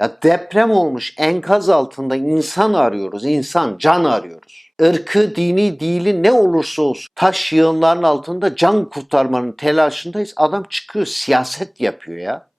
Ya deprem olmuş enkaz altında insan arıyoruz. insan, can arıyoruz. Irkı, dini, dili ne olursa olsun taş yığınların altında can kurtarmanın telaşındayız. Adam çıkıyor siyaset yapıyor ya.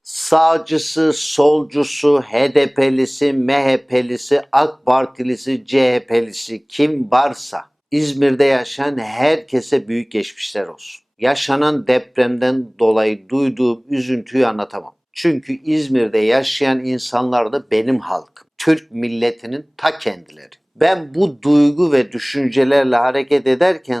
Sağcısı, solcusu, HDP'lisi, MHP'lisi, AK Partilisi, CHP'lisi kim varsa İzmir'de yaşayan herkese büyük geçmişler olsun. Yaşanan depremden dolayı duyduğum üzüntüyü anlatamam. Çünkü İzmir'de yaşayan insanlar da benim halkım. Türk milletinin ta kendileri. Ben bu duygu ve düşüncelerle hareket ederken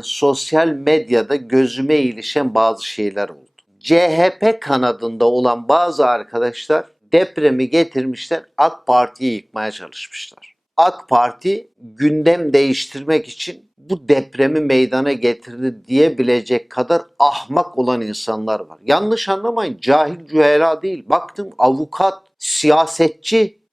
sosyal medyada gözüme ilişen bazı şeyler oldu. CHP kanadında olan bazı arkadaşlar depremi getirmişler AK Parti'yi yıkmaya çalışmışlar. AK Parti gündem değiştirmek için bu depremi meydana getirdi diyebilecek kadar ahmak olan insanlar var. Yanlış anlamayın cahil cühela değil. Baktım avukat, siyasetçi,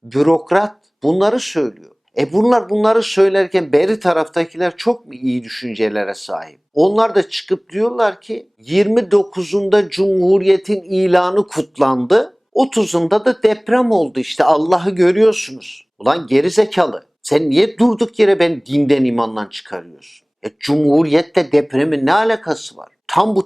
bürokrat bunları söylüyor. E bunlar bunları söylerken beri taraftakiler çok mu iyi düşüncelere sahip? Onlar da çıkıp diyorlar ki 29'unda Cumhuriyet'in ilanı kutlandı. 30'unda da deprem oldu işte Allah'ı görüyorsunuz. Ulan geri zekalı. Sen niye durduk yere beni dinden imandan çıkarıyorsun? E, Cumhuriyetle depremin ne alakası var? Tam bu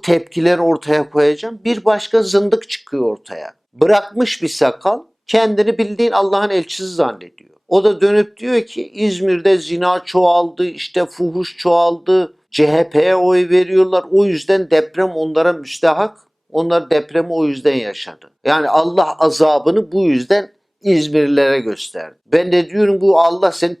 tepkileri ortaya koyacağım. Bir başka zındık çıkıyor ortaya. Bırakmış bir sakal kendini bildiğin Allah'ın elçisi zannediyor. O da dönüp diyor ki İzmir'de zina çoğaldı, işte fuhuş çoğaldı, CHP'ye oy veriyorlar. O yüzden deprem onlara müstehak. Onlar depremi o yüzden yaşadı. Yani Allah azabını bu yüzden İzmirlilere gösterdi. Ben de diyorum bu Allah seni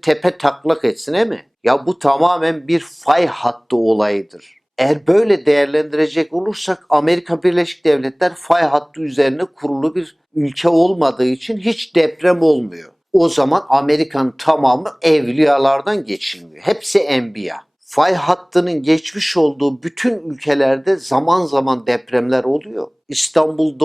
tepe taklak etsin he mi? Ya bu tamamen bir fay hattı olayıdır. Eğer böyle değerlendirecek olursak Amerika Birleşik Devletler fay hattı üzerine kurulu bir ülke olmadığı için hiç deprem olmuyor. O zaman Amerika'nın tamamı evliyalardan geçilmiyor. Hepsi enbiya. Fay hattının geçmiş olduğu bütün ülkelerde zaman zaman depremler oluyor. İstanbul'da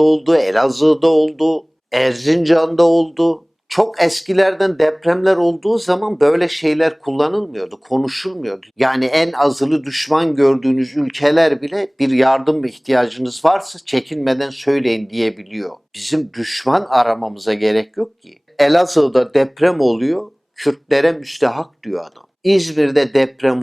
oldu, Elazığ'da oldu, Erzincan'da oldu. Çok eskilerden depremler olduğu zaman böyle şeyler kullanılmıyordu, konuşulmuyordu. Yani en azılı düşman gördüğünüz ülkeler bile bir yardım ihtiyacınız varsa çekinmeden söyleyin diyebiliyor. Bizim düşman aramamıza gerek yok ki. Elazığ'da deprem oluyor, Kürtlere müstehak diyor adam. İzmir'de deprem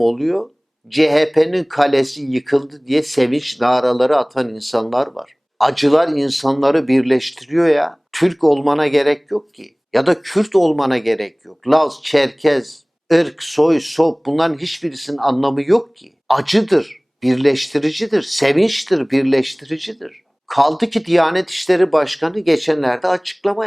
oluyor, CHP'nin kalesi yıkıldı diye sevinç naraları atan insanlar var. Acılar insanları birleştiriyor ya. Türk olmana gerek yok ki. Ya da Kürt olmana gerek yok. Laz, Çerkez, ırk, soy, sop bunların hiçbirisinin anlamı yok ki. Acıdır, birleştiricidir, sevinçtir, birleştiricidir. Kaldı ki Diyanet İşleri Başkanı geçenlerde açıklama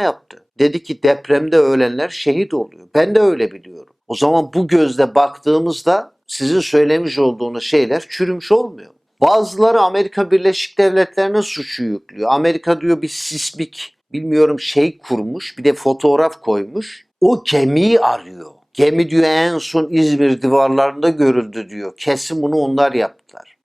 yaptı. Dedi ki depremde ölenler şehit oluyor. Ben de öyle biliyorum. O zaman bu gözle baktığımızda sizin söylemiş olduğunuz şeyler çürümüş olmuyor. Bazıları Amerika Birleşik Devletleri'ne suçu yüklüyor. Amerika diyor bir sismik bilmiyorum şey kurmuş bir de fotoğraf koymuş. O gemiyi arıyor. Gemi diyor en son İzmir divarlarında görüldü diyor. Kesin bunu onlar yaptılar.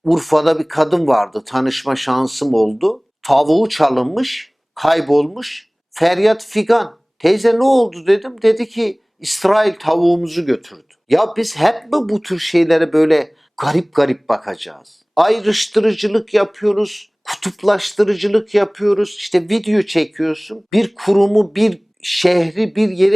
Urfa'da bir kadın vardı. Tanışma şansım oldu. Tavuğu çalınmış, kaybolmuş. Feryat figan. Teyze ne oldu dedim. Dedi ki İsrail tavuğumuzu götürdü. Ya biz hep mi bu tür şeylere böyle garip garip bakacağız? Ayrıştırıcılık yapıyoruz, kutuplaştırıcılık yapıyoruz. İşte video çekiyorsun. Bir kurumu, bir şehri, bir yeri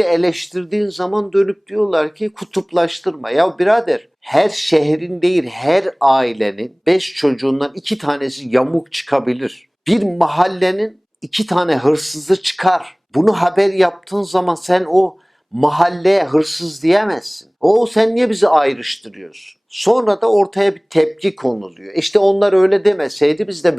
eleştirdiğin zaman dönüp diyorlar ki kutuplaştırma. Ya birader her şehrin değil her ailenin beş çocuğundan iki tanesi yamuk çıkabilir. Bir mahallenin iki tane hırsızı çıkar. Bunu haber yaptığın zaman sen o mahalleye hırsız diyemezsin. O sen niye bizi ayrıştırıyorsun? Sonra da ortaya bir tepki konuluyor. İşte onlar öyle demeseydi biz de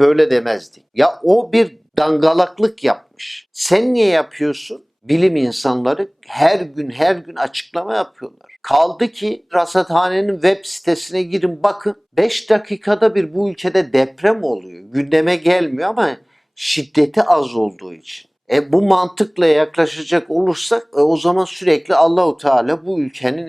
böyle demezdik. Ya o bir dangalaklık yapmış. Sen niye yapıyorsun? Bilim insanları her gün her gün açıklama yapıyorlar. Kaldı ki rasathanenin web sitesine girin bakın 5 dakikada bir bu ülkede deprem oluyor. Gündeme gelmiyor ama şiddeti az olduğu için. E bu mantıkla yaklaşacak olursak e, o zaman sürekli Allahu Teala bu ülkenin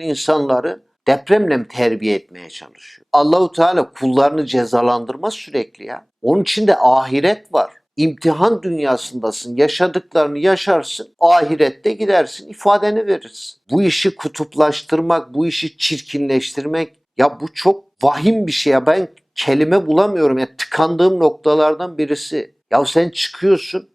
insanları depremle terbiye etmeye çalışıyor? Allahu Teala kullarını cezalandırmaz sürekli ya. Onun için de ahiret var. İmtihan dünyasındasın. Yaşadıklarını yaşarsın. Ahirette gidersin. ifadeni verirsin. Bu işi kutuplaştırmak, bu işi çirkinleştirmek ya bu çok vahim bir şey ya. Ben kelime bulamıyorum. Ya tıkandığım noktalardan birisi. Ya sen çıkıyorsun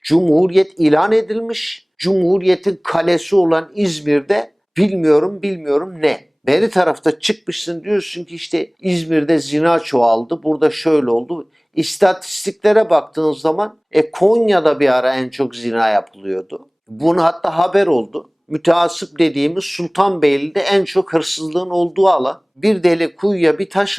Cumhuriyet ilan edilmiş. Cumhuriyetin kalesi olan İzmir'de bilmiyorum bilmiyorum ne. Beri tarafta çıkmışsın diyorsun ki işte İzmir'de zina çoğaldı. Burada şöyle oldu. İstatistiklere baktığın zaman e, Konya'da bir ara en çok zina yapılıyordu. Bunu hatta haber oldu. Müteasip dediğimiz Sultanbeyli'de en çok hırsızlığın olduğu alan. Bir deli kuyuya bir taş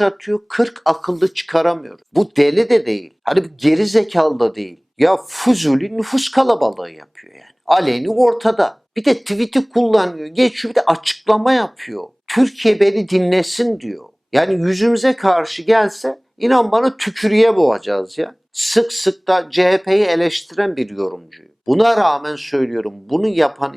atıyor 40 akıllı çıkaramıyor. Bu deli de değil. Hani geri zekalı da değil. Ya Fuzuli nüfus kalabalığı yapıyor yani. Aleni ortada. Bir de tweet'i kullanıyor. Geçiyor bir de açıklama yapıyor. Türkiye beni dinlesin diyor. Yani yüzümüze karşı gelse inan bana tükürüğe boğacağız ya. Sık sık da CHP'yi eleştiren bir yorumcuyum. Buna rağmen söylüyorum bunu yapan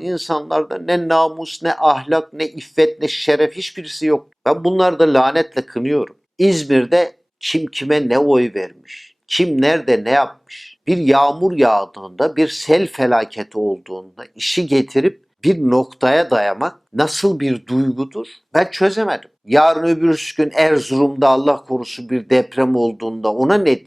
insanlarda ne namus, ne ahlak, ne iffet, ne şeref hiçbirisi yok. Ben bunları da lanetle kınıyorum. İzmir'de kim kime ne oy vermiş, kim nerede ne yapmış. Bir yağmur yağdığında, bir sel felaketi olduğunda işi getirip bir noktaya dayamak nasıl bir duygudur? Ben çözemedim. Yarın öbür gün Erzurum'da Allah korusun bir deprem olduğunda ona ne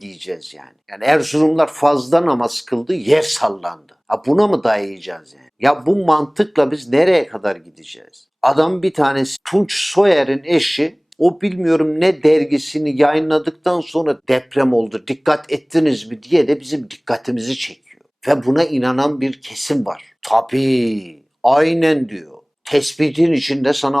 diyeceğiz yani? Yani Erzurumlar fazla namaz kıldı, yer sallandı. Ha buna mı dayayacağız yani? Ya bu mantıkla biz nereye kadar gideceğiz? Adam bir tanesi Tunç Soyer'in eşi o bilmiyorum ne dergisini yayınladıktan sonra deprem oldu dikkat ettiniz mi diye de bizim dikkatimizi çekiyor. Ve buna inanan bir kesim var. Tabii aynen diyor. Tespitin içinde sana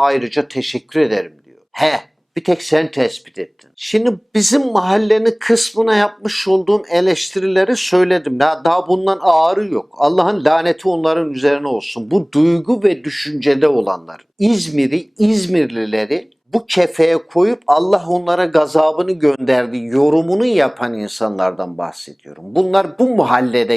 ayrıca teşekkür ederim diyor. He bir tek sen tespit ettin. Şimdi bizim mahallenin kısmına yapmış olduğum eleştirileri söyledim. Daha, daha bundan ağrı yok. Allah'ın laneti onların üzerine olsun. Bu duygu ve düşüncede olanlar. İzmir'i, İzmirlileri bu kefeye koyup Allah onlara gazabını gönderdi yorumunu yapan insanlardan bahsediyorum. Bunlar bu mahallede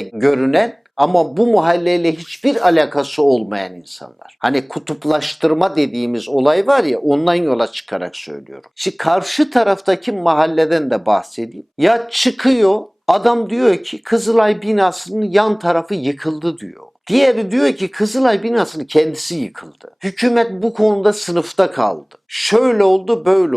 görünen ama bu mahalleyle hiçbir alakası olmayan insanlar. Hani kutuplaştırma dediğimiz olay var ya ondan yola çıkarak söylüyorum. Şimdi karşı taraftaki mahalleden de bahsedeyim. Ya çıkıyor adam diyor ki Kızılay binasının yan tarafı yıkıldı diyor. Diğeri diyor ki Kızılay binasının kendisi yıkıldı. Hükümet bu konuda sınıfta kaldı. Şöyle oldu böyle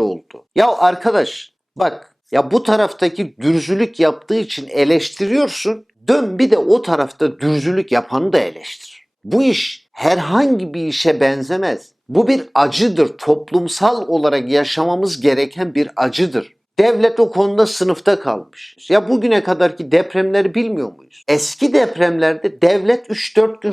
oldu. Ya arkadaş bak ya bu taraftaki dürzülük yaptığı için eleştiriyorsun. Dön bir de o tarafta dürzülük yapanı da eleştir. Bu iş herhangi bir işe benzemez. Bu bir acıdır. Toplumsal olarak yaşamamız gereken bir acıdır. Devlet o konuda sınıfta kalmış. Ya bugüne kadarki depremleri bilmiyor muyuz? Eski depremlerde devlet 3-4 gün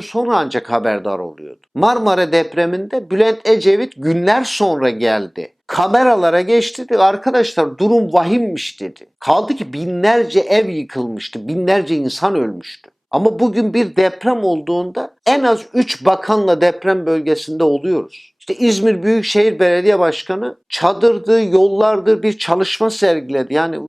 sonra ancak haberdar oluyordu. Marmara depreminde Bülent Ecevit günler sonra geldi. Kameralara geçti dedi arkadaşlar durum vahimmiş dedi. Kaldı ki binlerce ev yıkılmıştı, binlerce insan ölmüştü. Ama bugün bir deprem olduğunda en az 3 bakanla deprem bölgesinde oluyoruz. İşte İzmir Büyükşehir Belediye Başkanı çadırdı, yollardır bir çalışma sergiledi. Yani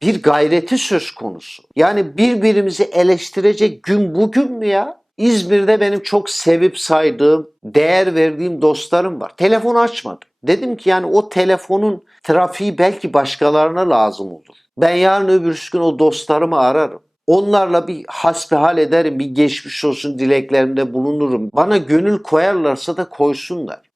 bir gayreti söz konusu. Yani birbirimizi eleştirecek gün bugün mü ya? İzmir'de benim çok sevip saydığım, değer verdiğim dostlarım var. Telefon açmadım. Dedim ki yani o telefonun trafiği belki başkalarına lazım olur. Ben yarın öbür gün o dostlarımı ararım. Onlarla bir hasbihal ederim, bir geçmiş olsun dileklerimde bulunurum. Bana gönül koyarlarsa da koysunlar.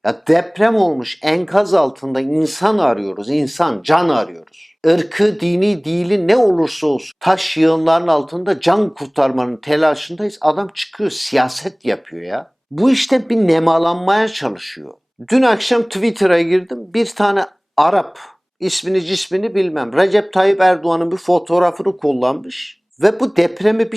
Ya deprem olmuş enkaz altında insan arıyoruz, insan, can arıyoruz. Irkı, dini, dili ne olursa olsun taş yığınların altında can kurtarmanın telaşındayız. Adam çıkıyor siyaset yapıyor ya. Bu işte bir nemalanmaya çalışıyor. Dün akşam Twitter'a girdim. Bir tane Arap ismini cismini bilmem. Recep Tayyip Erdoğan'ın bir fotoğrafını kullanmış. Ve bu depremi bir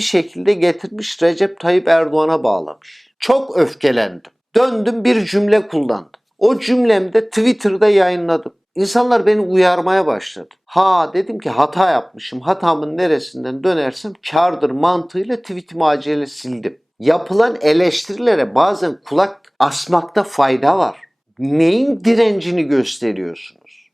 şekilde getirmiş Recep Tayyip Erdoğan'a bağlamış. Çok öfkelendim. Döndüm bir cümle kullandım. O cümlemde Twitter'da yayınladım. İnsanlar beni uyarmaya başladı. Ha dedim ki hata yapmışım. Hatamın neresinden dönersem kardır mantığıyla tweetimi acele sildim. Yapılan eleştirilere bazen kulak asmakta fayda var. Neyin direncini gösteriyorsunuz?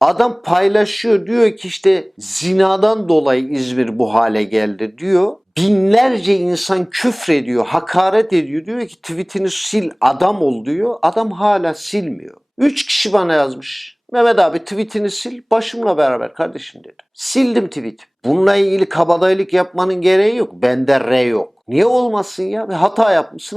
Adam paylaşıyor diyor ki işte zinadan dolayı İzmir bu hale geldi diyor. Binlerce insan küfrediyor, hakaret ediyor. Diyor ki tweetini sil adam ol diyor. Adam hala silmiyor. Üç kişi bana yazmış. Mehmet abi tweetini sil başımla beraber kardeşim dedi. Sildim tweet. Bununla ilgili kabadayılık yapmanın gereği yok. Bende R yok. Niye olmasın ya? Ve hata yapmışsın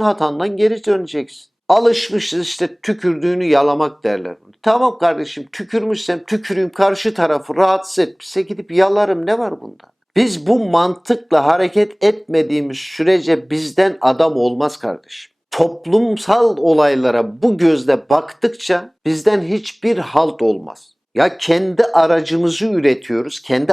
hatandan geri döneceksin. Alışmışız işte tükürdüğünü yalamak derler. Tamam kardeşim tükürmüşsem tüküreyim karşı tarafı rahatsız etmişse gidip yalarım ne var bunda? Biz bu mantıkla hareket etmediğimiz sürece bizden adam olmaz kardeşim. Toplumsal olaylara bu gözle baktıkça bizden hiçbir halt olmaz. Ya kendi aracımızı üretiyoruz, kendi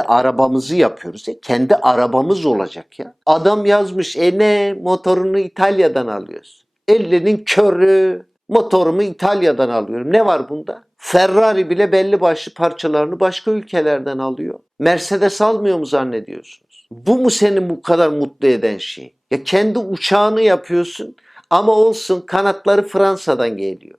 arabamızı yapıyoruz. Ya kendi arabamız olacak ya. Adam yazmış, e ne motorunu İtalya'dan alıyoruz. Elinin körü, motorumu İtalya'dan alıyorum. Ne var bunda? Ferrari bile belli başlı parçalarını başka ülkelerden alıyor. Mercedes almıyor mu zannediyorsunuz? Bu mu seni bu kadar mutlu eden şey? Ya kendi uçağını yapıyorsun ama olsun kanatları Fransa'dan geliyor.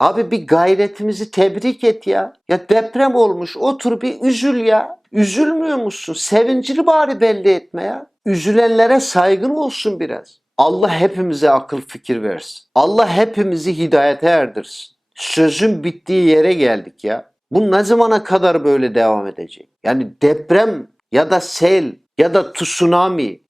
Abi bir gayretimizi tebrik et ya. Ya deprem olmuş otur bir üzül ya. Üzülmüyor musun? Sevincini bari belli etme ya. Üzülenlere saygın olsun biraz. Allah hepimize akıl fikir versin. Allah hepimizi hidayete erdirsin. Sözün bittiği yere geldik ya. Bu ne zamana kadar böyle devam edecek? Yani deprem ya da sel ya da tsunami,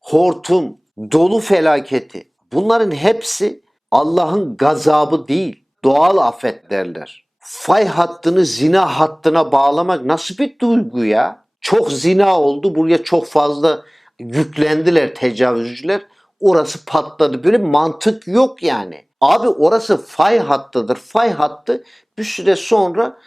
hortum, dolu felaketi bunların hepsi Allah'ın gazabı değil, doğal afet derler. Fay hattını zina hattına bağlamak nasıl bir duygu ya? Çok zina oldu, buraya çok fazla yüklendiler tecavüzcüler. Orası patladı. Böyle mantık yok yani. Abi orası fay hattıdır. Fay hattı bir süre sonra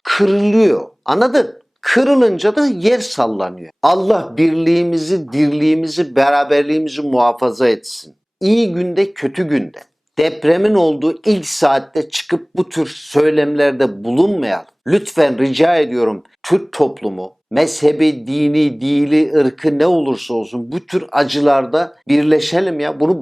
kırılıyor. Anladın? Kırılınca da yer sallanıyor. Allah birliğimizi, dirliğimizi, beraberliğimizi muhafaza etsin. İyi günde, kötü günde. Depremin olduğu ilk saatte çıkıp bu tür söylemlerde bulunmayalım. Lütfen rica ediyorum Türk toplumu, mezhebi, dini, dili, ırkı ne olursa olsun bu tür acılarda birleşelim ya. Bunu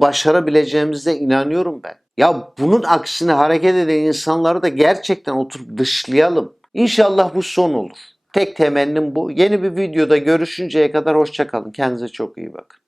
başarabileceğimize inanıyorum ben. Ya bunun aksine hareket eden insanları da gerçekten oturup dışlayalım. İnşallah bu son olur. Tek temennim bu. Yeni bir videoda görüşünceye kadar hoşçakalın. Kendinize çok iyi bakın.